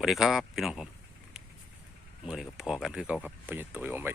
วัสดีครับ พี่น้องผมเมื่อนี้ก็พอกันคือเก่าครับไปตัวอมไว้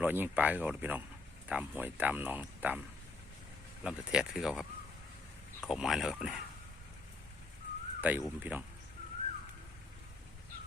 รอยิงปลาคือเก่าด้อพี่น้อง ตามหวยตามหนองตามลำตะแทดคือเก่าครับ เขาไม้แล้วครับเนี่ยไตอุ้มพี่น้อง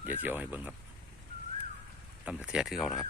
เดี๋ยวจะเอาให้เบิ่งครับลำตะแทดคือเก่าแล้วครับ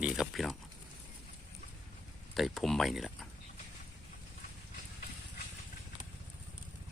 นี่ครับพี่น้องไต่พรมใหม่นี่แหละ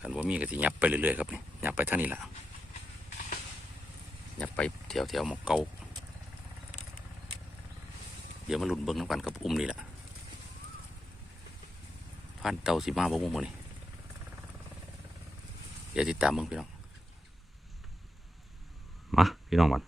กันว่ามีก็สิยับไปเรื่อยๆครับนี่ยับไปท่านี้แหละยับไปแถวๆหมอกเกาเดี๋ยวมาลุ้นเบิ้งน้ำกันกับอุ้มนี่แหละพันเตาสิมาบ่มุ่งมือนี่เดี๋ยวติดตามเบิ้งพี่น้อง มา พี่น้องมัน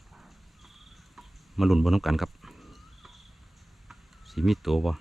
มาลุ้นเบิ้งน้ำกันครับสีมีตัวบ่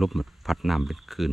ลบมันพัดน้ำเป็นคืน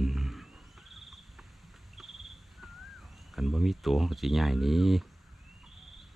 กันบ่มีตัวของสีใหญ่นี้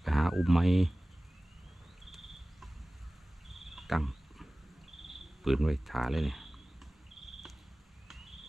ไปหาอุ้มไม้ตั้งปืนไว้ถาเลยเนี่ย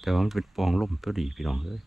แต่ว่ามันเป็นปองล่มพอดีพี่น้องเอ้ย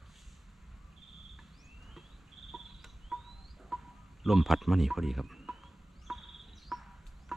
ล่มพัดมานี่พอดีครับ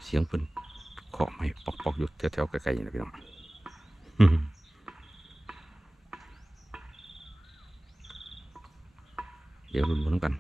เสียงปืนเคาะไม้ปอกๆอยู่แถวๆไกลๆนี่นะพี่น้อง ดี๋ยวรุนๆกัน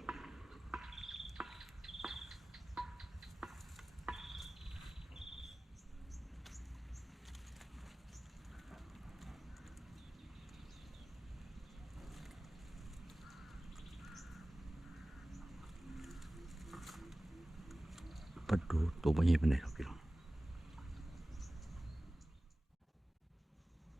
ปัดดูตัวมันใหญ่เป็นไหนครับพี่น้อง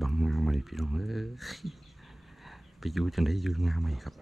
บังงาใหม่พี่น้องเอ้ยไปอยู่จังไดอยู่งาใหม่ครับ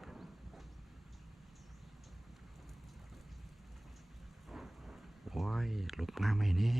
ว้ายหลบงาใหม่เนี่ย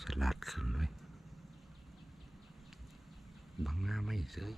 สลัดขึ้นเลยบังงาไม่เสย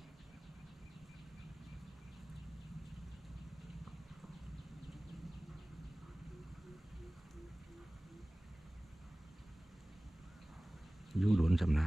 มจำนะ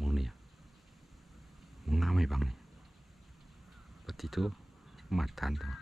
มองเนี่ยมองงาไม่บังนี่ปฏิทุมาทานตัว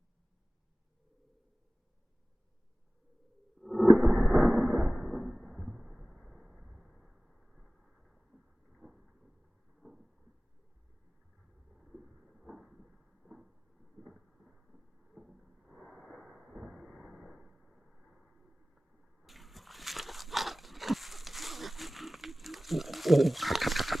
โอ้ขัดขัดขัดขัด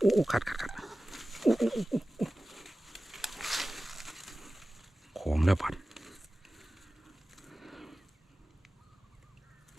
โอ้ขัดขัดขัดของแล้วพัน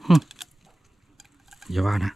ฮึอย่าว่านะ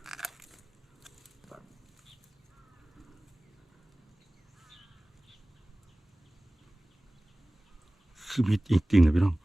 คือมีจริงๆนะพี่น้อง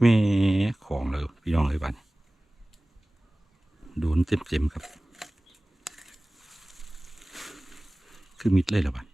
แม่ของเลยพี่น้องเลยบันโดน เต็มๆครับ คือมิดเลยหรอบัน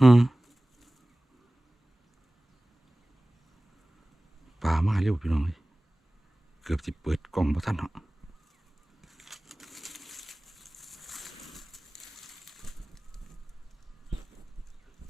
ฮะป่ามาเร็วพี่น้องเลยเกือบจะเปิดกล่องพระท่านเนาะ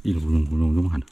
อีหลงลงลงลงหัน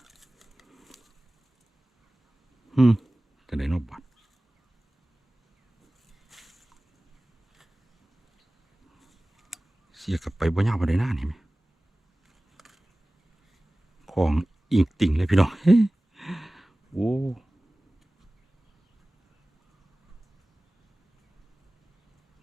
ฮึมจะได้นอบบัตรเสียกลับไปบ่ยาวบ่ได้หน้านี่ไหมของอิงติ่งเลยพี่น้องเฮ้โอ้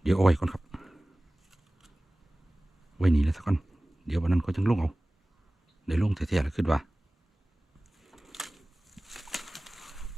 เดี๋ยวเอาไว้ก่อนครับ ไว้นี่แล้วสักก่อน เดี๋ยววันนั้นเขาจังลงเอาได้ลงแท้ๆแล้วขึ้นว่า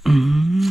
อืม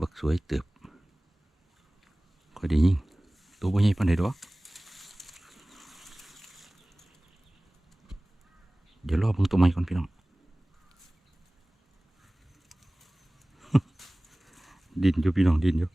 บักสวยเติบค่อยได้ยิง ตัวบ่ใหญ่ปานใดดอกเดี๋ยวรอเบิ่งตัวใหม่ก่อนพี่น้อง ดินอยู่พี่น้องดินอยู่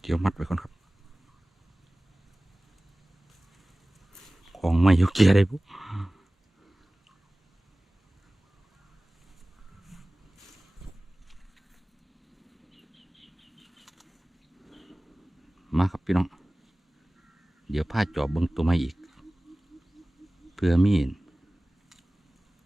เกี่ยวมัดไว้ก่อนครับ ของไม่ยกเกียร์ได้ปุ๊มา ครับพี่น้อง เดี๋ยวผ้าจอบเบิ้งตัวม่อีก เพื่อมี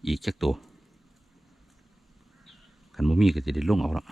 อีกจักตัวขันบ่มีก็จะได้ลงเอาละ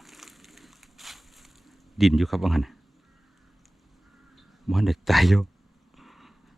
ดินอยู่ครับว่างันน่ะมันได้ตายอยู่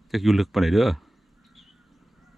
จักอยู่ลึกปานไหนเด้อ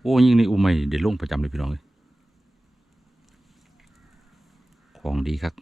โอ้ยิ่งในอุไม่เดี๋ยวลงประจำเลยพี่น้องเลยของดีครับ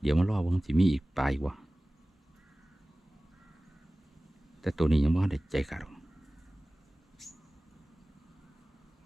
เดี๋ยวมารอว่าสิมีอีกปลาอีกวะ แต่ตัวนี้ยังไม่ได้ใจขาด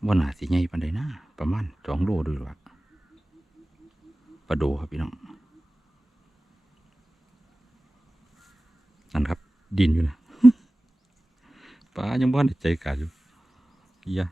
ว่าน่าสิใหญ่ปานใดนะประมาณสองโลด้วยหรอปลาโดครับพี่น้องนั่นครับ ดินอยู่นะปลายังบ้านใจขาดอยู่อียะ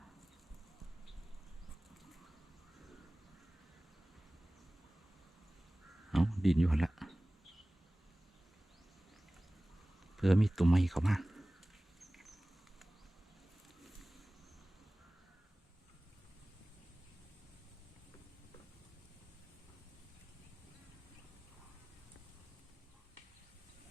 เอาดินอยู่หันละ เพื่อมีตัวไม้เข้ามา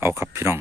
เอาครับพี่น้อง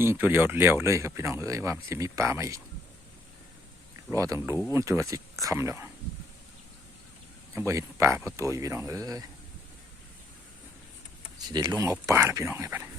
ยิ่งตัวเดียวเลี้ยวเลยครับพี่น้องเอ้ยว่ามันสิมีปลามาอีก รอต้องดูจนว่าสิคำแล้วยังบ่เห็นปลาพราะตัวอยู่พี่น้องเอ้ยสิได้ลงเอาปลาแล้วพี่น้องไอ้ปะเนี่ย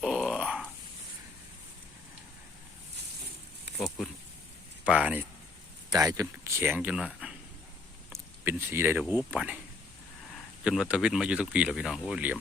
โอ้พวกคุณปลานี่ตายจนแข็งจนว่า เป็นสีใดเดี๋ยวหูป่านี่จนวัตวิทย์มาอยู่ทุกปีแล้วพี่น้องโอ้เหลี่ยม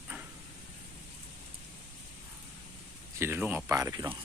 สิได้ลงเอาปลาเลยพี่น้อง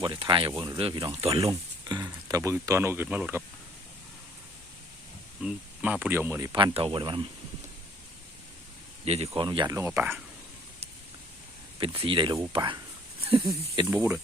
บ่ได้ทายเอาเบิ่งเด้อพี่น้องตอนลงแต่เบิ่งตอนเอาขึ้นมาหลดครับมันมาผู้เดียวเหมือนี่พันเตาบ่ได้มานเดี๋ยวจะขออนุญาตลงเอาปลาเป็นสีใดละหูป่าเห็นบูเลย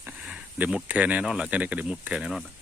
เดี๋ยวมุดแทแน่นอนล่ะจังไดก็ได้มุดแทแน่นอนล่ะ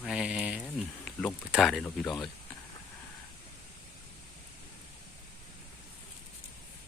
แมน ลงไปท่าได้เนาะพี่น้องเลย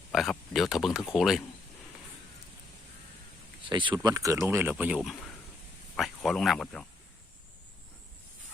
ไปครับ เดี๋ยวถ้าเบิงทั้งโคเลย ใส่ชุดวันเกิดลงเลยเหรอพะโยม ไปขอลงน้ำก่อนพี่น้อง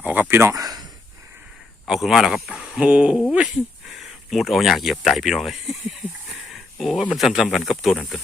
เอาครับพี่น้อง เอาขึ้นมาแล้วครับ โอ้ยมุดเอาอยากเหยียบใจพี่น้องเลยโอ้ยมันซ้ำๆกันกับตัวนั่นตัว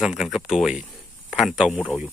ซ้ำๆกันกับตัวไอ้พันเตามุดเอาอยู่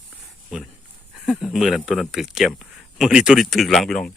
มือนมือนั้นตัวนั้นถือแก้ม มื่อนี้ตัวนี้ถือหลังพี่น้อง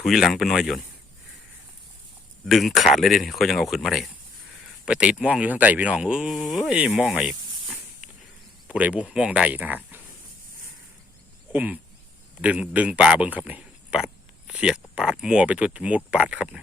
ถุยหลังเป็นน้อยยนดึงขาดเลยเด้นี่เขายังเอาขึ้นมาได้ไปติดมองอยู่ข้างใต้พี่น้องเอ้ยมองไอ้ผู้ใดบุมองได้อีกนะฮะคุ้มดึงดึงปลาเบิ้งครับนี่ปาดเสียกปาดมั่วไปตัวมุดปาดครับนี่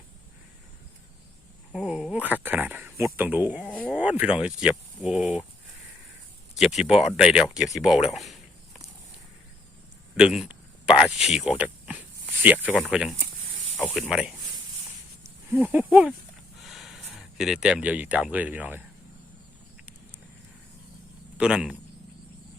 โอ้คักขนาด มุดต้องดูพี่น้องเอ้ยเกียบโอ้เกียบสีบ่อได้แล้วเกียบสีบ่อแล้ว ดึงปลาฉีกออกจากเสียกซะก่อนเขายังเอาขึ้นมาได้จะได้แต้มเดียวอีกตามเคยพี่น้องเลยตัวนั้น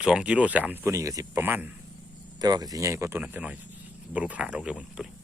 สองกิโลสามตัวนี้ก็สิประมาณแต่ว่าก็สิใหญ่กว่าตัวนั้นจะหน่อยบรุษหาเราเร็วมึงตัวนี้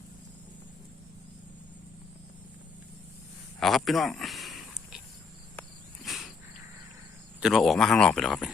เอาครับพี่น้องจนว่าออกมาข้างนอกไปแล้วครับนี่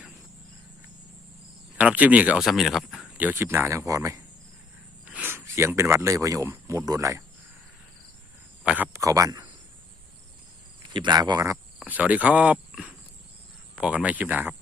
สำหรับคลิปนี้ก็เอาซ้ำนี่นะครับ เดี๋ยวชิปหนาจังพอไหม เสียงเป็นวัดเลยพอโยมหมดโดนไหลไปครับ เข้าบ้านชิปหนาพอกันครับ สวัสดีครับ พอกันไหมชิปหนาครับ